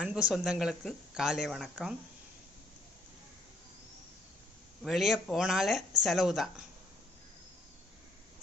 அன்பு சொந்தங்களுக்கு காலை வணக்கம். வெளியே போனாலே செலவு தான்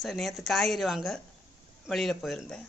சரி நேற்று காய்கறி வாங்க வெளியில் போயிருந்தேன்.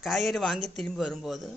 காய்கறி வாங்கி திரும்பி வரும்போது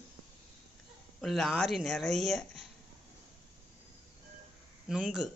ஒரு லாரி நிறைய நுங்கு.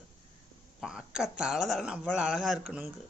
பார்க்க தலை தலைன்னு அவ்வளோ அழகாக இருக்கு நுங்கு.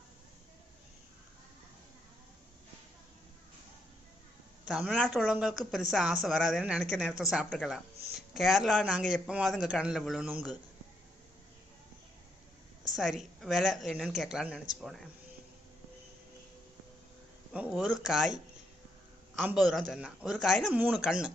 தமிழ்நாட்டு உள்ளவங்களுக்கு பெருசாக ஆசை வராதுன்னு நினைக்கிற நேரத்தை சாப்பிட்டுக்கலாம். கேரளா நாங்கள் எப்போவாவது இங்கே கண்ணில் விழும் சரி விலை என்னன்னு கேட்கலான்னு நினச்சி போனேன். ஒரு காய் ஐம்பது ரூபா சொன்னான் ஒரு காய்னா மூணு கன்று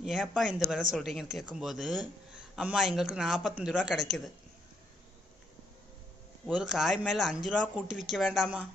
ஏப்பா இந்த விலை சொல்கிறீங்கன்னு கேட்கும்போது அம்மா எங்களுக்கு நாற்பத்தஞ்சு ரூபா கிடைக்குது. ஒரு காய் மேலே அஞ்சு ரூபா கூட்டி விற்க வேண்டாமா?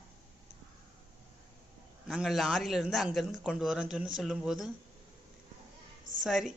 நாங்கள் லாரியிலேருந்து அங்கேருந்து கொண்டு வரோம்னு சொல்லி சொல்லும்போது சரி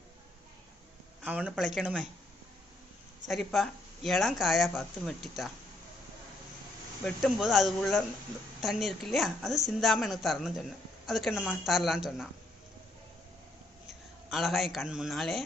அவனை பிழைக்கணுமே. சரிப்பா இளம் காயாக பார்த்து வெட்டித்தா வெட்டும்போது அது உள்ள தண்ணி இருக்கு இல்லையா அது சிந்தாமல் எனக்கு தரணும்னு சொன்னேன். அதுக்கு என்னம்மா தரலான்னு சொன்னான். அழகா என் கண் முன்னாலே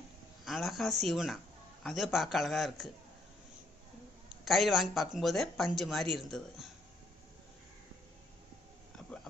அழகாக சீவுனான் அதே பார்க்க அழகாக இருக்குது கையில் வாங்கி பார்க்கும்போதே பஞ்சு மாதிரி இருந்தது.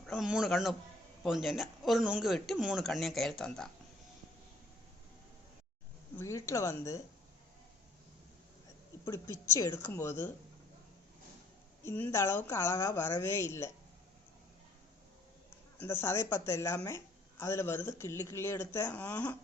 அப்புறம் மூணு கண்ணு பொஞ்சோன்னே ஒரு நுங்கு வெட்டி மூணு கண்ணையும் கையில் தந்தான். வீட்டில் வந்து இப்படி பிச்சை எடுக்கும்போது இந்த அளவுக்கு அழகாக வரவே இல்லை. அந்த சதைப்பத்தை எல்லாமே அதில் வருது. கிள்ளி கிள்ளி எடுத்தேன். ஆஹம்.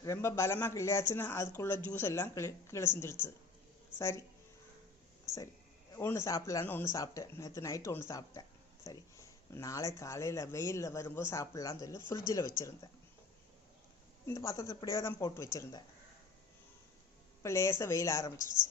ரொம்ப பலமாக கிள்ளியாச்சுன்னா அதுக்குள்ளே ஜூஸ் எல்லாம் கிளி கீழே செஞ்சிடுச்சு சரி. சரி. ஒன்று சாப்பிட்லான்னு ஒன்று சாப்பிட்டேன். நேற்று நைட்டு ஒன்று சாப்பிட்டேன். சரி நாளை காலையில் வெயிலில் வரும்போது சாப்பிட்லான்னு சொல்லி ஃப்ரிட்ஜில் வச்சுருந்தேன். இந்த பாத்திரத்தை இப்படியே தான் போட்டு வச்சுருந்தேன். இப்போ லேசாக வெயில் ஆரம்பிச்சிருச்சு.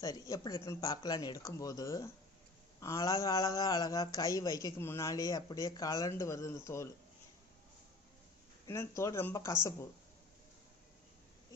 சரி எப்படி இருக்குன்னு பார்க்கலான்னு எடுக்கும்போது அழகா அழகாக அழகாக கை வைக்கக்கு முன்னாலேயே அப்படியே கலண்டு வருது இந்த தோல். ஏன்னா தோல் ரொம்ப கசப்பு.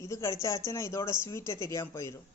இது கிடச்சாச்சுன்னா இதோட ஸ்வீட்டே தெரியாமல் போயிடும்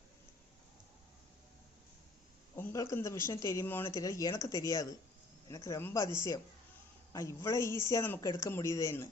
உங்களுக்கு இந்த விஷயம் தெரியுமோன்னு தெரியல. எனக்கு தெரியாது. எனக்கு ரொம்ப அதிசயம். இவ்வளோ ஈஸியாக நமக்கு எடுக்க முடியுதேன்னு.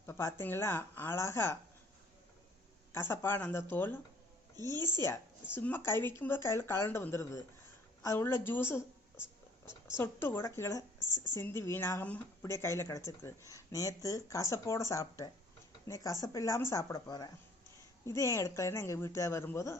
இப்போ பார்த்தீங்களா அழகாக கசப்பான அந்த தோல் ஈஸியாக சும்மா கை வைக்கும்போது கையில் கலண்டு வந்துடுது அது உள்ள ஜூஸு சொட்டு கூட கீழே சிந்தி வீணாகாமல் அப்படியே கையில் கிடச்சிருக்கு. நேற்று கசப்போடு சாப்பிட்டேன். இன்னைக்கு கசப்பு இல்லாமல் சாப்பிட போகிறேன் இதே ஏன் எடுக்கலைன்னா எங்கள் வீட்டில் வரும்போது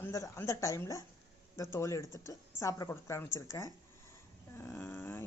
அந்த அந்த டைமில் இந்த தோல் எடுத்துட்டு சாப்பிட கொடுக்கலான்னு வச்சுருக்கேன்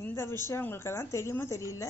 இந்த விஷயம் உங்களுக்கெல்லாம் தெரியுமா தெரியல?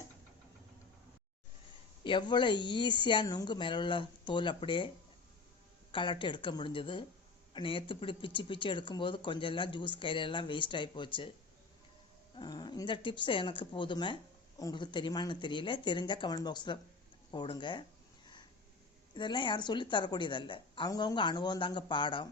எவ்வளோ ஈஸியாக நுங்கு மேலே உள்ள தோல் அப்படியே கலட்டி எடுக்க முடிஞ்சது. நேற்று இப்படி பிச்சு பிச்சு எடுக்கும்போது கொஞ்சம் எல்லாம் ஜூஸ் கையிலெல்லாம் வேஸ்ட் ஆகி போச்சு. இந்த டிப்ஸ் எனக்கு போதுமே. உங்களுக்கு தெரியுமான்னு தெரியல. தெரிஞ்சால் கமெண்ட் பாக்ஸில் போடுங்க. இதெல்லாம் யாரும் சொல்லி தரக்கூடியதல்ல. அவங்கவுங்க அனுபவம் தாங்க பாடம்.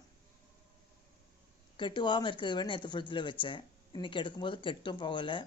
கெட்டுவாமல் இருக்கிறது வேணும். நேற்று ஃப்ரிட்ஜில் வச்சேன். இன்றைக்கி எடுக்கும்போது கெட்டும் போகலை.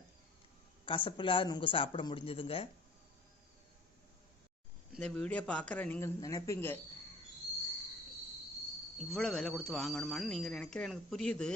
கசப்பில்லாத நுங்கு சாப்பிட முடிஞ்சதுங்க. இந்த வீடியோ பார்க்குற நீங்கள் நினைப்பீங்க இவ்வளோ விலை கொடுத்து வாங்கணுமான்னு நீங்கள் நினைக்கிற எனக்கு புரியுது.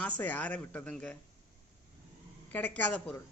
ஆசை யாரை விட்டதுங்க. கிடைக்காத பொருள்.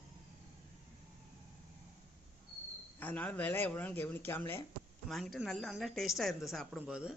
அதனால் விலை எவ்வளோன்னு கவனிக்காமலே வாங்கிட்டு நல்லா நல்லா டேஸ்ட்டாக இருந்து சாப்பிடும்போது.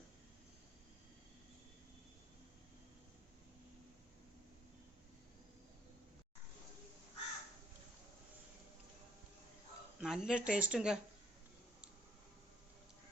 நல்ல டேஸ்ட்டுங்க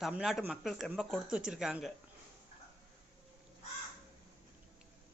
தமிழ்நாட்டு மக்களுக்கு ரொம்ப கொடுத்து வச்சுருக்காங்க.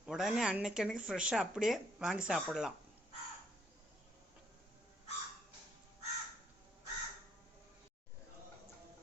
உடனே அன்னைக்கு அன்னைக்கு ஃப்ரெஷ்ஷாக அப்படியே வாங்கி சாப்பிடலாம்.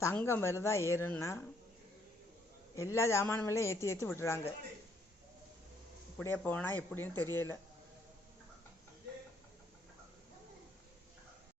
தங்கம் வருதா ஏறுன்னா எல்லா ஜாமான் விலையும் ஏற்றி ஏற்றி விட்டுறாங்க இப்படியே போனால் எப்படின்னு தெரியலை.